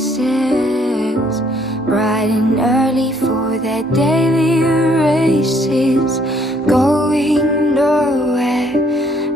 faces Bright and early for their daily races. Going nowhere,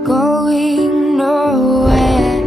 going nowhere.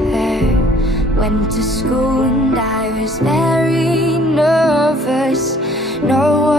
Went to school and I was very nervous. No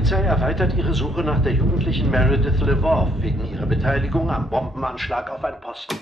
Polizei erweitert ihre Suche nach der jugendlichen Meredith LeVoff wegen ihrer Beteiligung am Bombenanschlag auf ein Posten.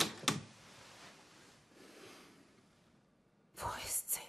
Wo ist sie?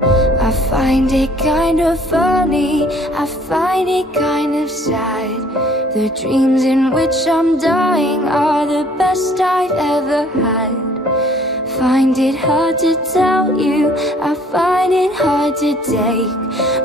I find it kind of funny, I find it kind of sad. The dreams in which I'm dying are the best I've ever had. Find it hard to tell you, I find it hard to take.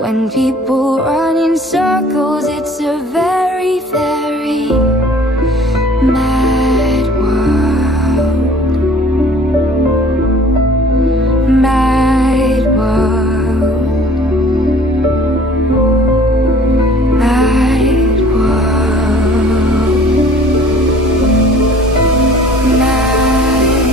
When people run in circles, it's a very,